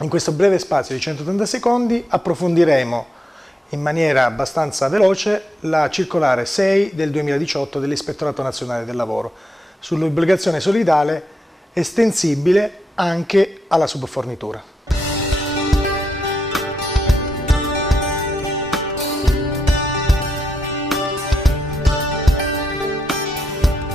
In questo breve spazio di 130 secondi approfondiremo in maniera abbastanza veloce la circolare 6 del 2018 dell'Ispettorato Nazionale del Lavoro sull'obbligazione solidale estensibile anche alla subfornitura.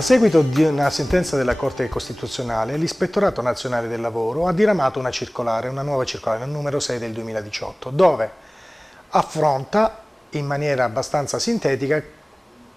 A seguito di una sentenza della Corte Costituzionale, l'Ispettorato Nazionale del Lavoro ha diramato una circolare, una nuova circolare, numero 6 del 2018, dove affronta in maniera abbastanza sintetica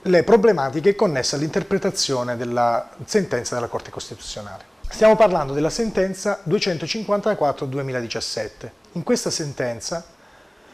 le problematiche connesse all'interpretazione della sentenza della Corte Costituzionale. Stiamo parlando della sentenza 254-2017. In questa sentenza,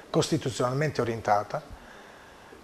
costituzionalmente orientata,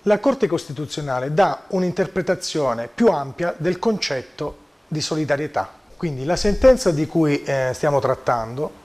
la Corte Costituzionale dà un'interpretazione più ampia del concetto di solidarietà. Quindi la sentenza di cui eh, stiamo trattando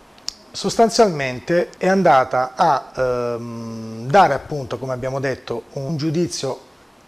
sostanzialmente è andata a ehm, dare appunto, come abbiamo detto, un giudizio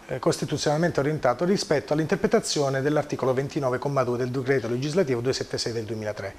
eh, costituzionalmente orientato rispetto all'interpretazione dell'articolo 29,2 del decreto legislativo 276 del 2003.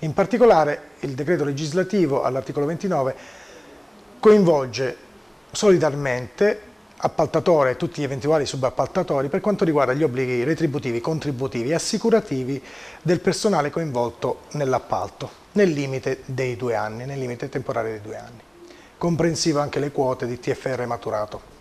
In particolare il decreto legislativo all'articolo 29 coinvolge solidarmente appaltatore e tutti gli eventuali subappaltatori per quanto riguarda gli obblighi retributivi, contributivi e assicurativi del personale coinvolto nell'appalto, nel limite dei due anni, nel limite temporale dei due anni, comprensivo anche le quote di TFR maturato.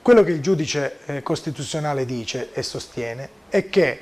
Quello che il giudice eh, costituzionale dice e sostiene è che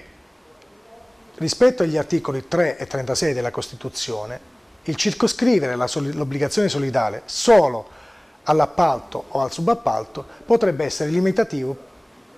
rispetto agli articoli 3 e 36 della Costituzione, il circoscrivere l'obbligazione solidale solo all'appalto o al subappalto potrebbe essere limitativo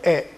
e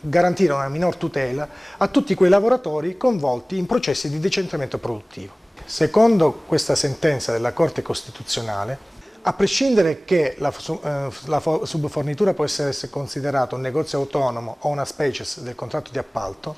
garantire una minor tutela a tutti quei lavoratori coinvolti in processi di decentramento produttivo. Secondo questa sentenza della Corte Costituzionale, a prescindere che la, eh, la subfornitura può essere considerata un negozio autonomo o una species del contratto di appalto,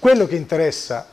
quello che interessa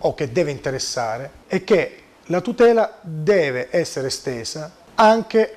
o che deve interessare è che la tutela deve essere estesa anche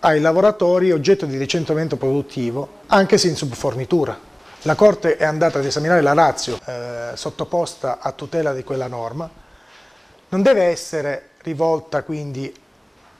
ai lavoratori oggetto di decentramento produttivo, anche se in subfornitura. La Corte è andata ad esaminare la razio eh, sottoposta a tutela di quella norma, non deve essere rivolta quindi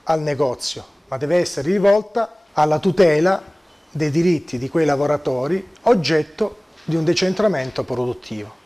al negozio, ma deve essere rivolta alla tutela dei diritti di quei lavoratori oggetto di un decentramento produttivo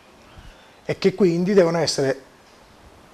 e che quindi devono essere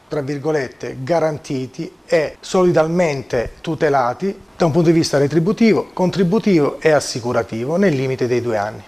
tra virgolette, garantiti e solidalmente tutelati da un punto di vista retributivo, contributivo e assicurativo nel limite dei due anni.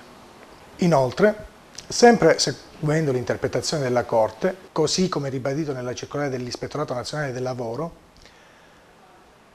Inoltre, sempre seguendo l'interpretazione della Corte, così come ribadito nella circolare dell'Ispettorato Nazionale del Lavoro,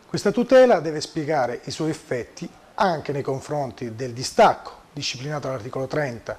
questa tutela deve spiegare i suoi effetti anche nei confronti del distacco disciplinato all'articolo 30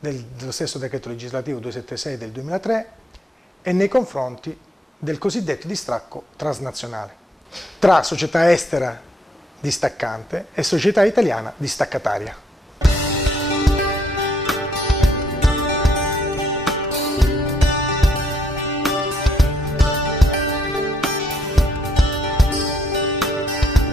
dello stesso decreto legislativo 276 del 2003 e nei confronti del cosiddetto distacco transnazionale tra società estera distaccante e società italiana distaccataria.